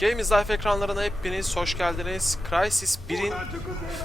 Games Life ekranlarına hepiniz hoş geldiniz. Crysis 1'in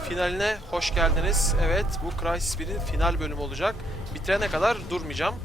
finaline hoş geldiniz. Evet bu Crysis 1'in final bölümü olacak. Bitirene kadar durmayacağım.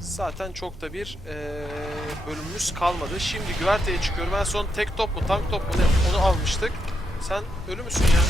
Zaten çok da bir eee, bölümümüz kalmadı. Şimdi güverteye çıkıyorum. En son tek top mu tank top mu ne onu almıştık. Sen ölü müsün ya?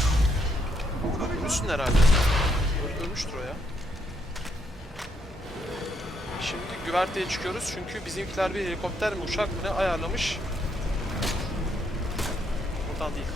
Ölüsün herhalde. Öl- ölmüştür o ya. Şimdi güverteye çıkıyoruz çünkü bizimkiler bir helikopter mi uçak mı ne ayarlamış. Buradan değil.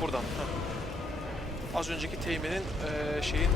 Buradan. heh. Az önceki teğmenin eee, şeyin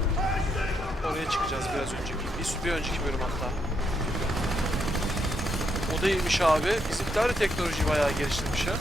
oraya çıkacağız biraz önceki. Bir, bir önceki bölüm hatta. O değilmiş abi. Bizimkiler de teknolojiyi bayağı geliştirmiş ha.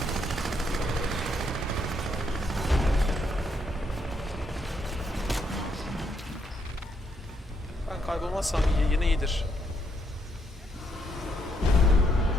Kaybolmazsam yine iyidir.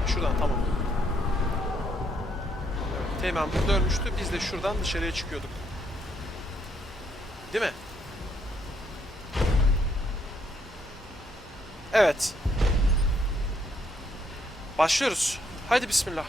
Şuradan tamam. Evet, Teğmen burada ölmüştü. Biz de şuradan dışarıya çıkıyorduk. Değil mi? Evet. Başlıyoruz. Haydi bismillah.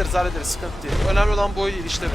Hallederiz hallederiz sıkıntı değil. Önemli olan boyu değil işlevi.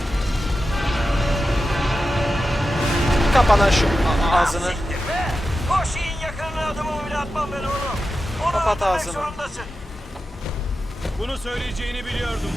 Kapa lan şu ağzını. Koş yiyin yakınına adımı bile atmam ben onu. Onu Kapat ağzını. zorundasın. Bunu söyleyeceğini biliyordum.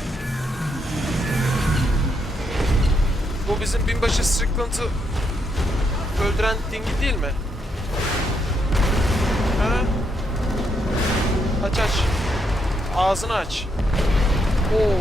Bu bizim binbaşı Strickland'ı öldüren dingi değil mi? Ha? Aç aç. Ağzını aç. Oo.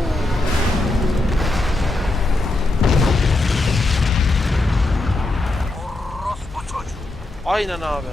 Aynen abi.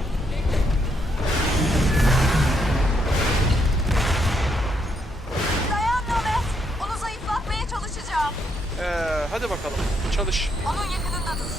Dayan Nomet. Onu zayıflatmaya çalışacağım. Ee, hadi bakalım. Çalış. Onun yakınında dur.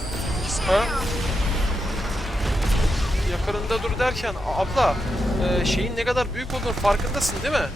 İşe Ha? yarıyor. Yakınında dur derken a- abla e, şeyin ne kadar büyük olduğunu farkındasın değil mi?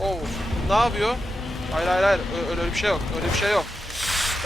Oo. Ne yapıyor? Hayır hayır hayır. Ö- öyle bir şey yok. Öyle bir şey yok.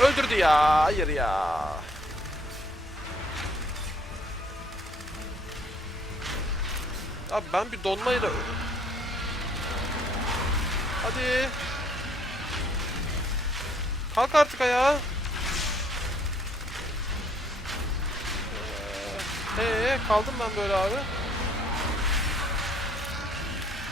Öldürdü ya. Hayır ya. Abi ben bir donmayla... Hadi. Kalk artık ayağa. Ee, kaldım ben böyle abi.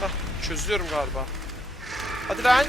Hah, çözüyorum galiba. Hadi lan.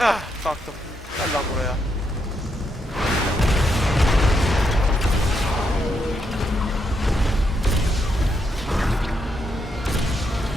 Ah, kalktım. Gel lan buraya.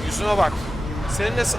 Yüzüme bak. Seninle sa-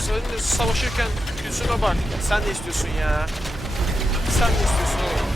seninle savaşırken yüzüme bak. Sen ne istiyorsun ya? Sen ne istiyorsun oğlum?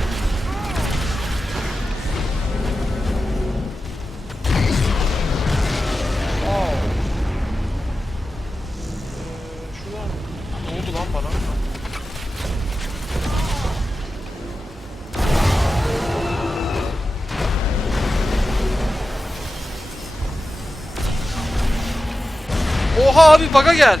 Oha abi baga gel.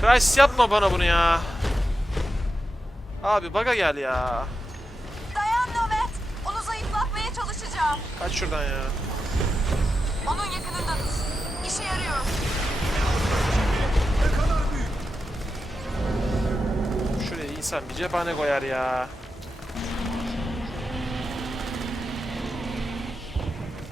Crysis yapma bana bunu ya. Abi baga gel ya. Dayan Nomet. Onu zayıflatmaya çalışacağım. Kaç şuradan ya. Onun yakınında dur. İşe yarıyor. Şuraya insan bir cephane koyar ya.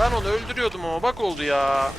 Ben onu öldürüyordum ama bak oldu ya.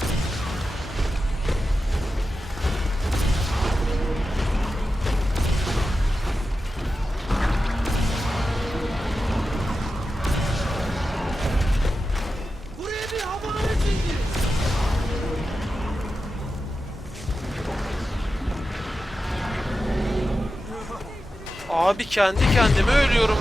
Abi kendi kendime ölüyorum.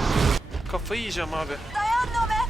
Kafayı yiyeceğim abi.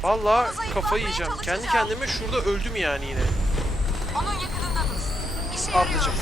Zayıflatmaya kafayı yiyeceğim. Kendi kendime şurada öldüm yani yine. Onun yakınında dur. İşe. Ablacım.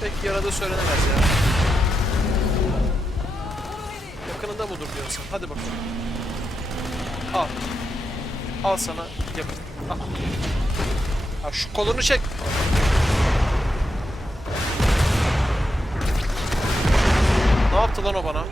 Pek yarada söylenemez ya. Yakınında mıdır diyorsun? Hadi bakalım. Al. Al sana yakın. Al. Ha, şu kolunu çek. Ne yap? yaptı lan o bana?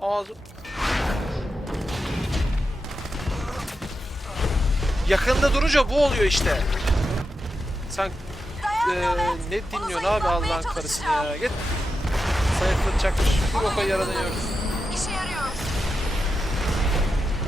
Ağzı... Yakında durunca bu oluyor işte. Sen Nöbet. ne dinliyorsun abi Allah'ın karısını ya. Git. Bir boka yaradın yok. yakınındasın. İşe yarıyor.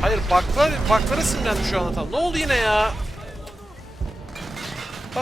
Hayır baklar, baklara sinirlendim şu anda tam. Ne oldu yine ya? Ah.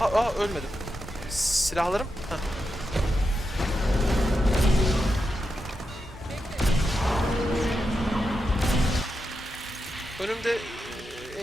Aa, aa, ölmedim. Silahlarım. Heh.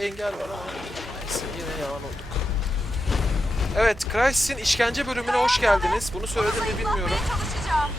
Engel var ama neyse yine yalan olduk. Evet, Crysis'in işkence bölümüne hoş geldiniz. Bunu söyledim mi bilmiyorum. Çalışacağım.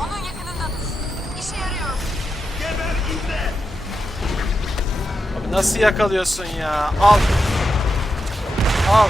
Onun yakınında dur. İşe yarıyor. Geber ibne! Abi nasıl yakalıyorsun ya? Al. Al.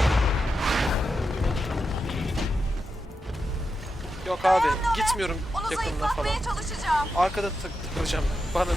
Yok abi gitmiyorum Onu yakınına falan. zayıflatmaya çalışacağım. Arkada tık tıklayacağım. Bana da.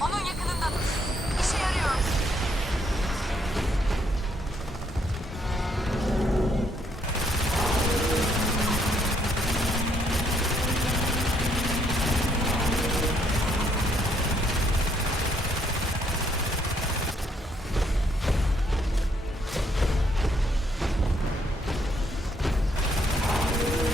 Onun yakınında dur.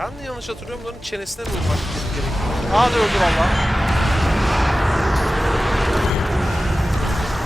Yani yanlış hatırlıyorum bunun çenesine mi vurmak gerekiyor? Aa da öldü valla.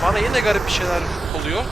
Bana yine garip bir şeyler oluyor.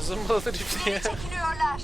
Zımbaladır ipliğe. Çekiliyorlar.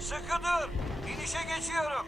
Sıkı dur. İnişe geçiyorum.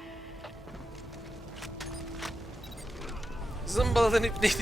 Zımbaladan ipliği.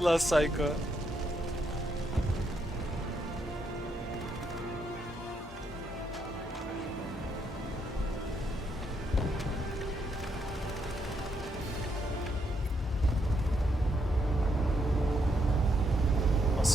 Ulan psycho.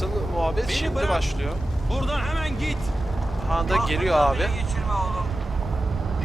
Asıl muhabbet Beni şimdi bırak. başlıyor. Buradan hemen git! Anda geliyor abi. geçirme oğlum.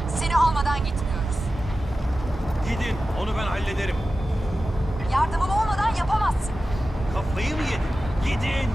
Seni almadan gitmiyoruz. Gidin, onu ben hallederim. Yardımım olmadan yapamazsın. Kafayı mı yedin? Gidin!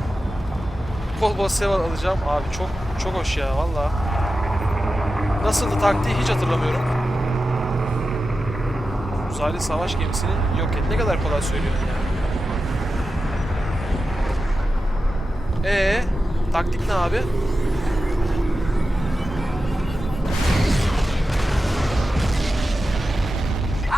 Bol seval alacağım. Abi çok çok hoş ya valla. Nasıldı taktiği hiç hatırlamıyorum. Uzaylı savaş gemisini yok et. Ne kadar kolay söylüyorsun ya. Ee, taktik ne abi?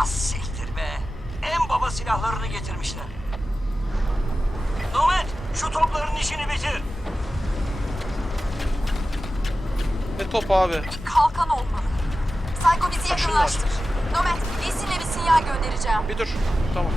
Az siktir be. En baba silahlarını getirmişler. Nomet şu topların işini bitir. Ne top abi? Kalkan olmalı. Psycho bizi Ha, şunlar. yakınlaştır. Nomet, Lee'sinle bir sinyal göndereceğim. Bir dur. Tamam.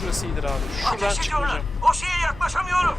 Şurası iyidir abi. Şuradan Ateş ediyorlar. çıkmayacağım. O şeye yaklaşamıyorum.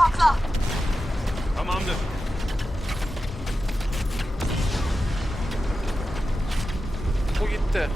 Hakla. Tamamdır. Bu gitti.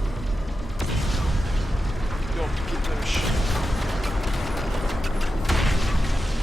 Yok gitmemiş.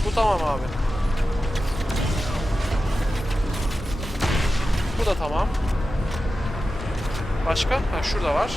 Bu tamam abi. Bu da tamam. Başka? Ha şurada var.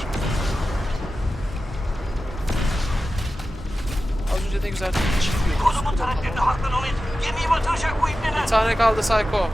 Önce güzel çiftliyordu. Kodumun taretlerini haklı Nomet. Gemiyi batıracak bu ibneler. Bir tane kaldı Psycho.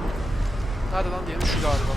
Nerede lan diyelim şu galiba.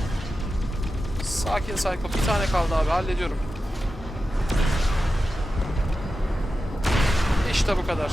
Sakin Psycho. Bir tane kaldı abi. Hallediyorum. İşte bu kadar.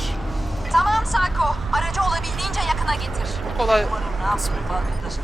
Tamam Psycho, aracı olabildiğince yakına getir. kolay Umarım yaptığının farkındasın.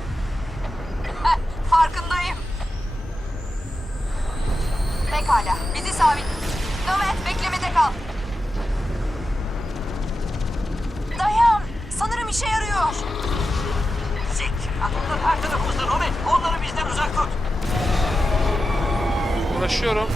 Uğraşıyorum.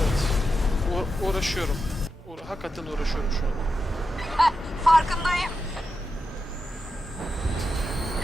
Evet. U- uğraşıyorum. Uğra- hakikaten uğraşıyorum şu an. Farkındayım.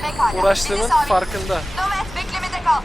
Pekala, Uğraştığımın farkında. Nomad, beklemede kal.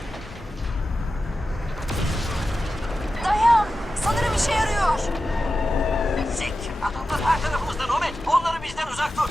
Dayan, sanırım işe yarıyor. Siktir. Adamlar her tarafımızda Nomet. Onları bizden uzak tut.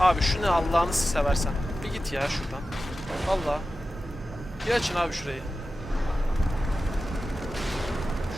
Abi şu ne Allah'ını seversen. Bir git ya şuradan. Valla. Bir açın abi şurayı.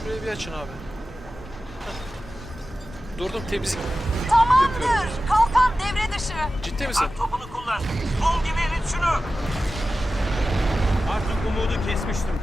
Şurayı bir açın abi. Heh. Durdum temizlik. Tamamdır, kalkan devre dışı. Ciddi misin? Bak topunu kullan. Bul gibi erit şunu. Artık umudu kesmiştim.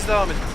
Siz devam edin.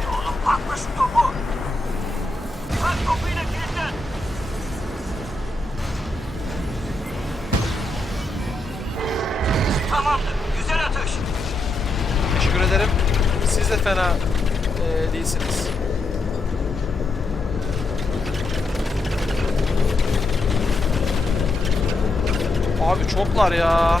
Çoklar ya.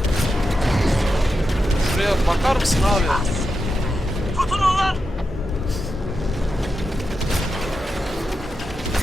Şuraya bakar mısın abi? Tutunun lan.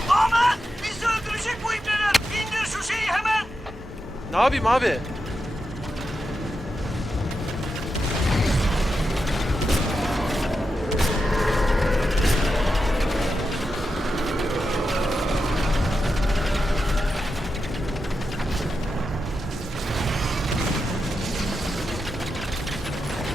Ahmet! Bizi öldürecek bu ibneler. İndir şu şeyi hemen. Ne yapayım abi?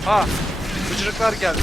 Ha, bıcırıklar geldi.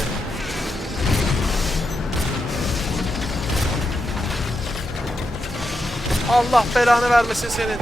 Allah belanı vermesin senin.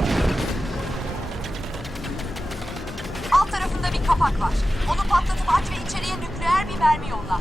Alt tarafında bir kapak var. Onu patlatıp aç ve içeriye nükleer bir mermi yolla.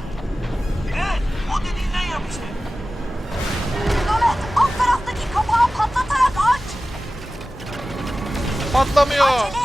Evet, o dediğinden yap işte. Alt taraftaki kapağı patlatarak aç. Patlamıyor. Acele.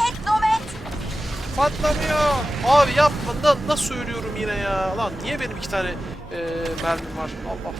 Patlamıyor. Abi yapma. Na- nasıl ölüyorum yine ya? Lan niye benim iki tane e, mermim var? Allah.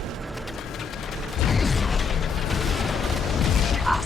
Ah,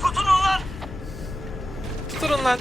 Tutunun lan. Tutturun lan.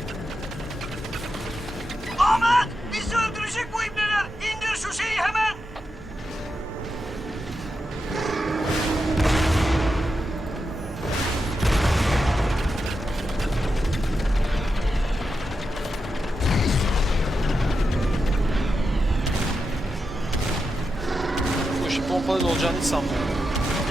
Olacağını hiç sanmıyorum.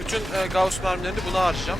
Bütün e, Gauss mermilerini buna harcayacağım.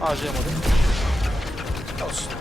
Harcayamadım. Olsun.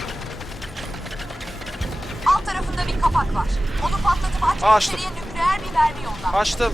Alt tarafında bir kapak var. Onu patlatıp aç Açtım. içeriye nükleer bir mermi yolla. Açtım.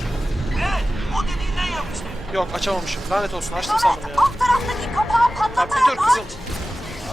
Evet, o dediğinden yap işte. Yok açamamışım. Lanet olsun açtım sandım ya. alt taraftaki kapağı Ya bir patlatarak dur kızım.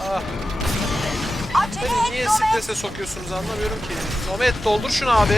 Ah, beni niye strese sokuyorsunuz anlamıyorum ki. Nomet doldur şunu abi.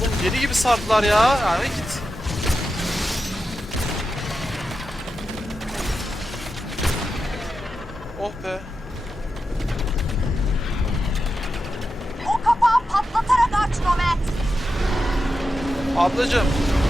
Oğlum deli gibi sardılar ya. Yani git. Oh be. O kapağı patlatarak aç Nomad. Ablacım.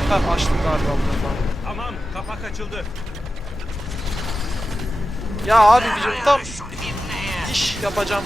Ha açtım galiba bunu. Tamam kapak açıldı. Ya abi bizim tam iş yapacağım.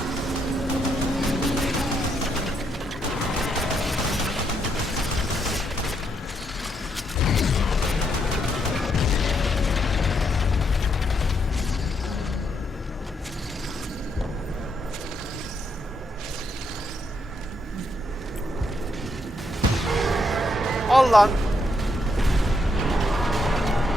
Al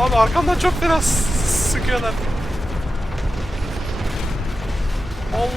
Abi arkamdan çok fena sıkıyorlar.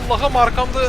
Allah'ım arkamda e.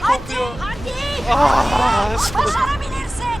Hadi, Kopuyor. hadi. Aa, Başarabilirsin.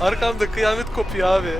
Arkamda kıyamet kopuyor abi.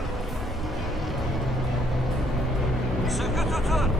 Sıkı tutun.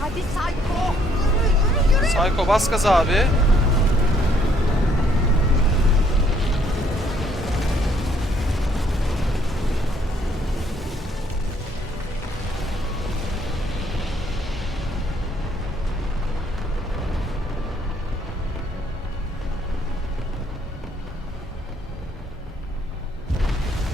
Hadi Psycho. Yürü, yürü, yürü. Psycho bas gaza abi.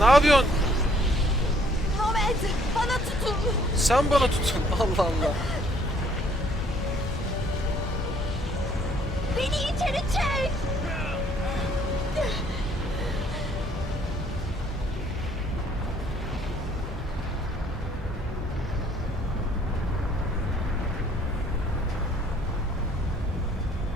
Ne yapıyorsun? Nomad, bana tutun. Sen bana tutun. Allah Allah.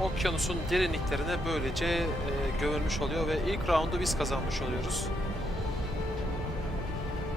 Okyanusun derinliklerine böylece e, gömülmüş oluyor ve ilk roundu biz kazanmış oluyoruz.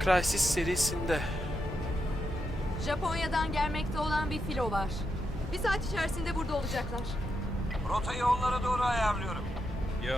Crysis serisinde. Japonya'dan gelmekte olan bir filo var. Bir saat içerisinde burada olacaklar. Rotayı onlara doğru ayarlıyorum. Yo.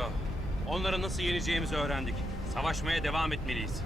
Onları nasıl yeneceğimizi öğrendik. Savaşmaya devam etmeliyiz.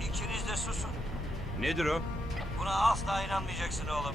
İkiniz de susun. Nedir o? Buna asla inanmayacaksın oğlum.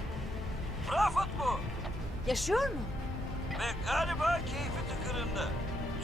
Rafet bu. Yaşıyor mu? Ve galiba keyfi tıkırında.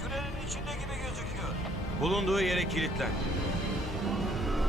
Tünelin içinde gibi gözüküyor. Bulunduğu yere kilitlen.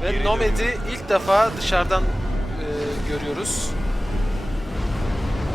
Ve Geri Nomad'i ilk defa dışarıdan e, görüyoruz.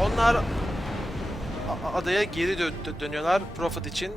Onlar a- adaya geri dö- dö- dönüyorlar Profit için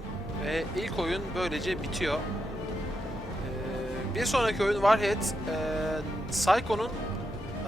ve ilk oyun böylece bitiyor. E, bir sonraki oyun Warhead, e, Psycho'nun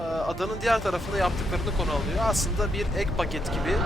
adanın diğer tarafında yaptıklarını konu alıyor. Aslında bir ek paket gibi.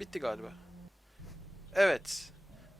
Bitti galiba. Evet.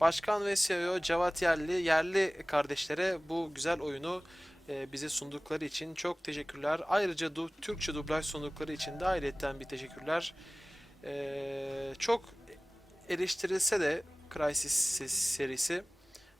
Başkan ve CEO Cevat Yerli, yerli kardeşlere bu güzel oyunu e, bize sundukları için çok teşekkürler. Ayrıca du- Türkçe dublaj sundukları için de ayrıyetten bir teşekkürler. E, çok eleştirilse de Crysis se- serisi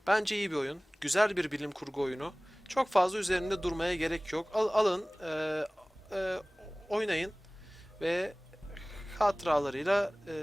bence iyi bir oyun. Güzel bir bilim kurgu oyunu. Çok fazla üzerinde durmaya gerek yok. Al, alın, e, e, oynayın ve hatıralarıyla e,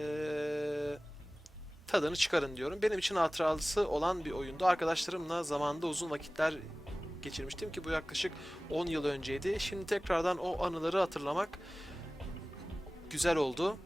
tadını çıkarın diyorum. Benim için hatıralısı olan bir oyundu. Arkadaşlarımla zamanında uzun vakitler geçirmiştim ki bu yaklaşık 10 yıl önceydi. Şimdi tekrardan o anıları hatırlamak güzel oldu.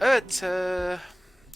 Evet, eee,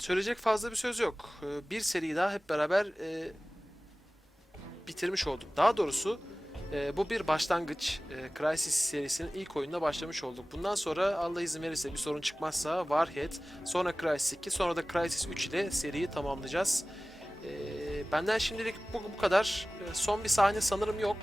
söyleyecek fazla bir söz yok. Eee, bir seri daha hep beraber eee, bitirmiş olduk. Daha doğrusu e, bu bir başlangıç. E, Crysis serisinin ilk oyununa başlamış olduk. Bundan sonra Allah izin verirse bir sorun çıkmazsa Warhead, sonra Crysis 2, sonra da Crysis 3 ile seriyi tamamlayacağız. E, benden şimdilik bu, bu kadar. E, son bir sahne sanırım yok.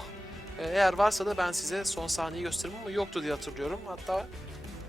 E, eğer varsa da ben size son sahneyi gösteririm ama yoktu diye hatırlıyorum. Hatta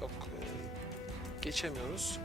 yok. e, geçemiyoruz.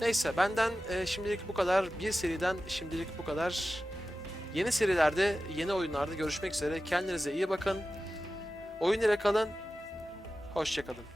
Neyse benden e, şimdilik bu kadar. Bir seriden şimdilik bu kadar. Yeni serilerde, yeni oyunlarda görüşmek üzere. Kendinize iyi bakın. Oyun ile kalın. Hoşçakalın.